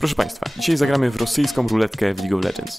Proszę Państwa, dzisiaj zagramy w rosyjską ruletkę w League of Legends.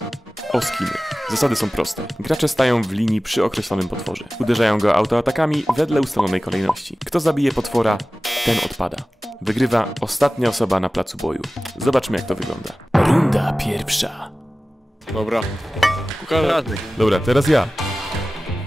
O skiny. Zasady są proste. Gracze stają w linii przy określonym potworze. Uderzają go autoatakami wedle ustalonej kolejności. Kto zabije potwora, ten odpada. Wygrywa ostatnia osoba na placu boju. Zobaczmy jak to wygląda. Runda pierwsza. Dobra. Kukarza. Dobra, teraz ja.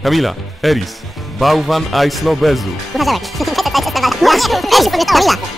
Kamila, Eris, Bałwan, Aislo, Bezu.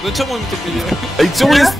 No czemu mi to bije? Ej, czemu jest...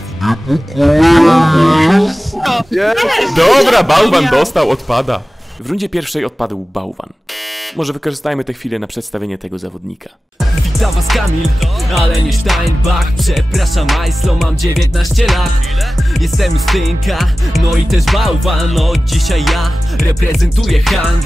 Dobra, bałwan dostał, odpada. W rundzie pierwszej odpadł bałwan. Może wykorzystajmy tę chwilę na przedstawienie tego zawodnika. Witam was Kamil, ale nie Steinbach. Przepraszam Aislo, mam 19 lat. Jestem Justynka, no i też bałwan. No dzisiaj ja reprezentuję hang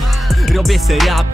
Robię se rap,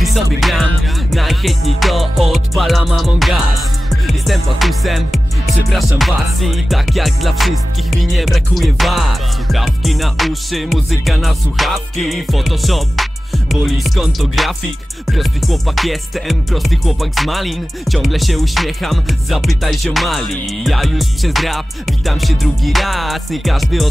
w gry sobie gram Najchętniej to odpalam Among Us Jestem patusem, przepraszam was I tak jak dla wszystkich mi nie brakuje was. Słuchawki na uszy, muzyka na słuchawki Photoshop Boli skąd to grafik? Prosty chłopak jestem, prosty chłopak z malin Ciągle się uśmiecham, zapytaj ziomali Ja już przez rap witam się drugi raz Nie każdy o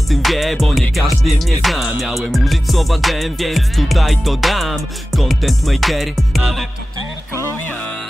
tym wie, bo nie każdy mnie zna Miałem użyć słowa dżem, więc tutaj to dam Content maker, ale to tylko ja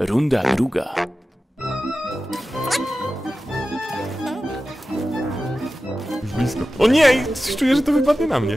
Runda druga. Już blisko. O nie! Czuję, że to wypadnie na mnie.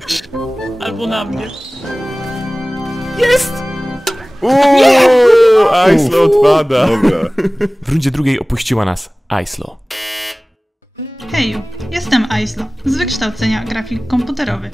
Albo na mnie. Jest! Uuuu! Aislo odpada. Dobra. W rundzie drugiej opuściła nas Aislo. Heju, jestem Aislo, z wykształcenia grafik komputerowy.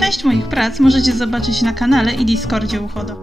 Część moich prac możecie zobaczyć na kanale i Discordzie Uchodo.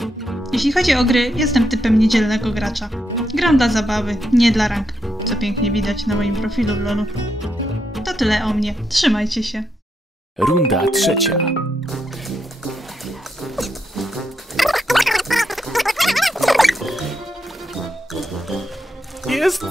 Jeśli chodzi o gry, jestem typem niedzielnego gracza. Gram dla zabawy, nie dla rank, co pięknie widać na moim profilu w LoLu. To tyle o mnie, trzymajcie się. Runda trzecia. Jest!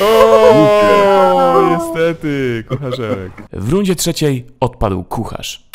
O, niestety, kucharzełek. W rundzie trzeciej odpadł kucharz.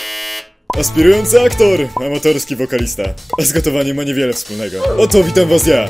Aspirujący aktor, amatorski wokalista, a z gotowaniem ma niewiele wspólnego. Oto witam was ja,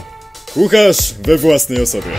kucharz we własnej osobie.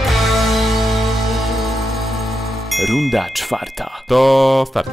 Runda czwarta. To start.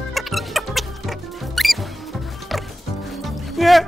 Nie!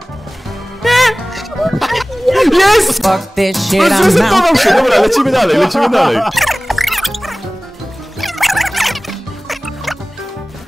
Nie! Jest! Fuck this shit, I'm. Zrezygnował się! Dobra, lecimy dalej, lecimy dalej.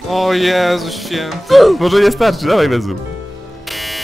O Jezu święty. Może nie starczy, dawaj Bezu.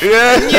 Jest!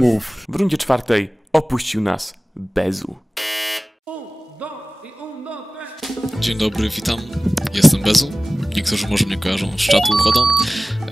Mów. W rundzie czwartej opuścił nas Bezu. Dzień dobry, witam. Jestem Bezu. Niektórzy może mnie kojarzą z czatu Uchodą.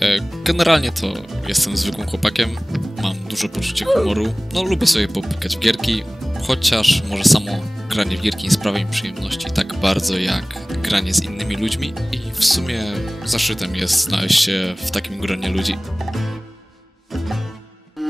E, Generalnie to jestem zwykłym chłopakiem. Mam duże poczucie humoru. No, lubię sobie popykać w gierki, chociaż może samo granie w gierki nie sprawia mi przyjemności tak bardzo jak granie z innymi ludźmi. I w sumie zaszczytem jest znaleźć się w takim gronie ludzi.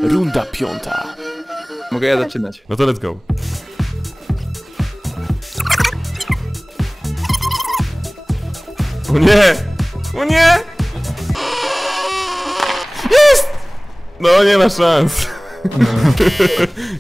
Runda piąta. Mogę ja zaczynać. No to let's go. O nie! No nie ma szans.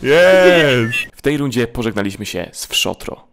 Jest! W tej rundzie pożegnaliśmy się z Wszotro.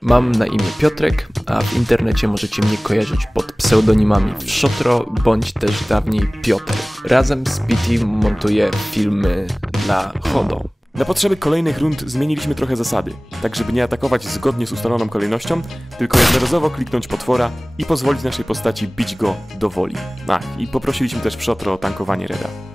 Mam na imię Piotrek, a w internecie możecie mnie kojarzyć pod pseudonimami Wszotro bądź też dawniej Piotr. Razem z PT montuję filmy dla Chodo. Na potrzeby kolejnych rund zmieniliśmy trochę zasady, tak żeby nie atakować zgodnie z ustaloną kolejnością, tylko jednorazowo kliknąć potwora i pozwolić naszej postaci bić go do woli. Ach, i poprosiliśmy też Wszotro o tankowanie Reda.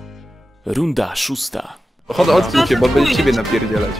Runda szósta. Chodź, odsuń się, bo będę ciebie napierdzielać.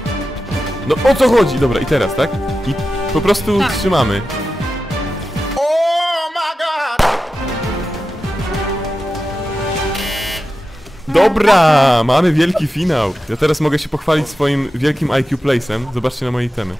No o co chodzi? Dobra, i teraz, tak? I po prostu trzymamy. Dobra, mamy wielki finał. Ja teraz mogę się pochwalić swoim wielkim IQ placem. Zobaczcie na moje itemy.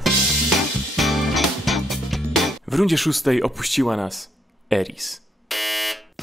W rundzie szóstej opuściła nas Eris.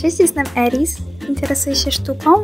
Cześć, jestem Eris. Interesuję się sztuką.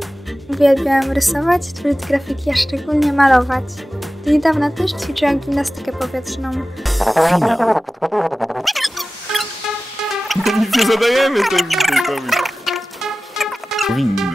Uwielbiam rysować, tworzyć grafiki, a szczególnie malować. Do niedawna też ćwiczyłam gimnastykę powietrzną. Finał. Nic nie zadajemy temu Witowi. Powinna.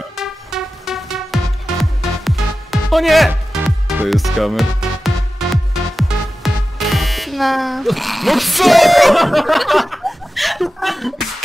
O nie! To jest kamer. No, No co?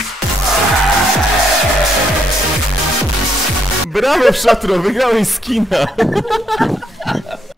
Brawo, Szatro, wygrałeś skina!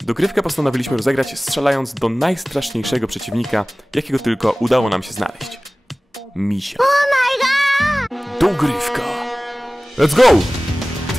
Dogrywkę postanowiliśmy rozegrać strzelając do najstraszniejszego przeciwnika, jakiego tylko udało nam się znaleźć. Misia. Oh my god! Dogrywka! Let's go!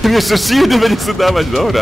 Ten jeszcze shieldy będzie sobie dawać, dobra.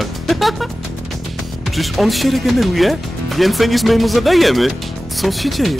Przecież on się regeneruje więcej niż my mu zadajemy. Co się dzieje?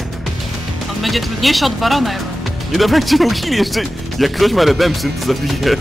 On będzie trudniejszy od Barona chyba. Nie dawajcie mu heal jeszcze. Jak ktoś ma redemption, to zabije.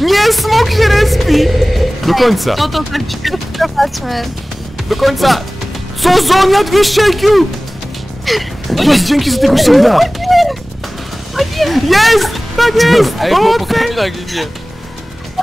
Nie, smok się respi! Do końca, No to tak zobaczmy. do końca! Co Zonia 200 IQ? Jest dzięki za tego shielda! Jest! Tak jest! Ej, bo po Pomocy! Kamila ginie.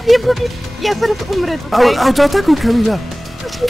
Nie powiem, ja zaraz umrę Au, tutaj. autoatakuj Kamila!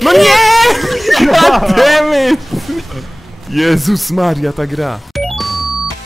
No nie! Goddammit! Jezus Maria, ta gra.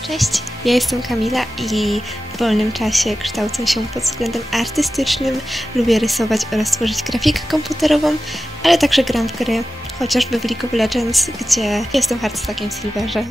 Cześć, ja jestem Kamila i w wolnym czasie kształcę się pod względem artystycznym, lubię rysować oraz tworzyć grafikę komputerową, ale także gram w gry, chociażby w League of Legends, gdzie jestem hardstackiem Silverze.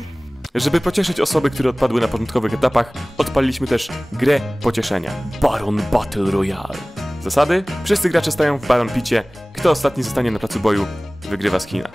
Żeby pocieszyć osoby, które odpadły na początkowych etapach, odpaliliśmy też grę pocieszenia. Baron Battle Royale. Zasady? Wszyscy gracze stają w Baron Picie. Kto ostatni zostanie na placu boju, wygrywa skina.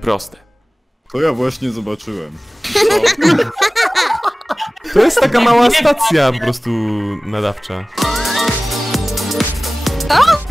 Proste. To ja właśnie zobaczyłem. To jest taka mała stacja po prostu nadawcza.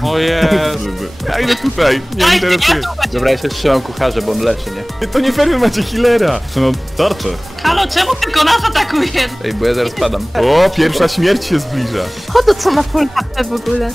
O Jezu. Ja idę tutaj, nie Daj, interesuje. Dobra, ja się trzymam kucharza, bo on leczy, nie? To nie fair, wy macie healera. To no, tarczę. Halo, czemu tylko nas atakuje? Ej, bo ja zaraz padam. O, pierwsza śmierć się zbliża. Chodu co ma full HP w ogóle.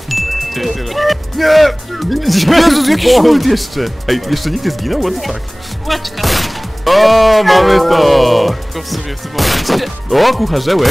Jezus, jaki ult jeszcze! Ej, jeszcze nikt nie zginął? What the fuck? Łeczka. O, mamy to! Tylko w sumie w tym momencie. O, kucharzełek!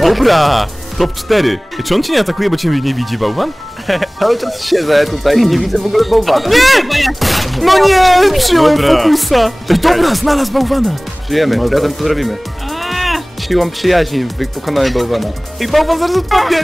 Dobra! Top 4. Czy on cię nie atakuje, bo cię nie widzi, bałwan? Cały czas siedzę tutaj i nie widzę w ogóle bałwana. Ja No nie! Przyjąłem Dobra. fokusa! Dobra, znalazł bałwana! Żyjemy, No to- razem to zrobimy. Siłą przyjaźni wy- pokonamy bałwana. Ej, bałwan zaraz odpadnie!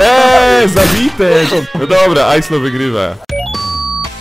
Eee, zabite! No dobra, Aislo wygrywa.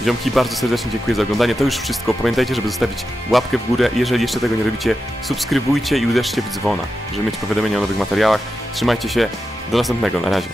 Ziomki, bardzo serdecznie dziękuję za oglądanie. To już wszystko. Pamiętajcie, żeby zostawić łapkę w górę. Jeżeli jeszcze tego nie robicie, subskrybujcie i uderzcie w dzwona, żeby mieć powiadomienia o nowych materiałach. Trzymajcie się. Do następnego. Na razie.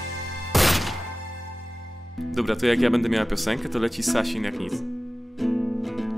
Dobra, to jak ja będę miała piosenkę, to leci Sasin jak nic.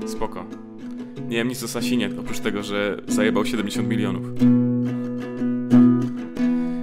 Spoko. Nie wiem nic o Sasinie, oprócz tego, że zajebał 70 milionów.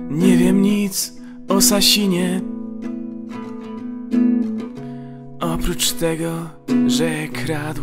Nie wiem nic o Sasinie. Oprócz tego, że kradł.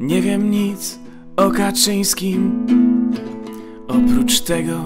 Nie wiem nic o Kaczyńskim. Oprócz tego,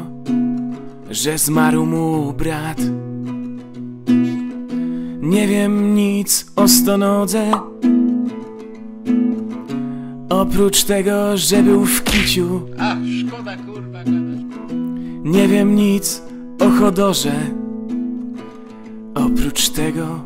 że zmarł mu brat. Nie wiem nic o stonodze. Oprócz tego, że był w kiciu. Nie wiem nic o chodorze. Oprócz tego,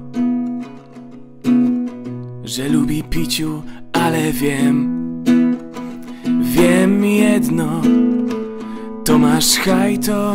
że lubi piciu, ale wiem, wiem jedno. Tomasz Hajto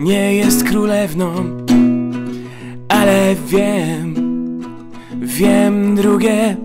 nie jest królewną, ale wiem, wiem drugie.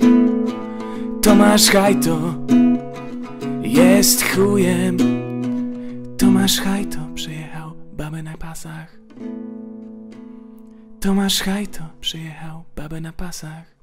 Tomasz Hajto jest chujem. Tomasz Hajto przyjechał babę na pasach. Tomasz Hajto przyjechał babę na pasach.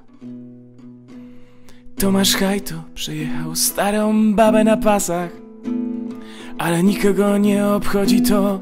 Tomasz Hajto przyjechał starą babę na pasach. Ale nikogo nie obchodzi to,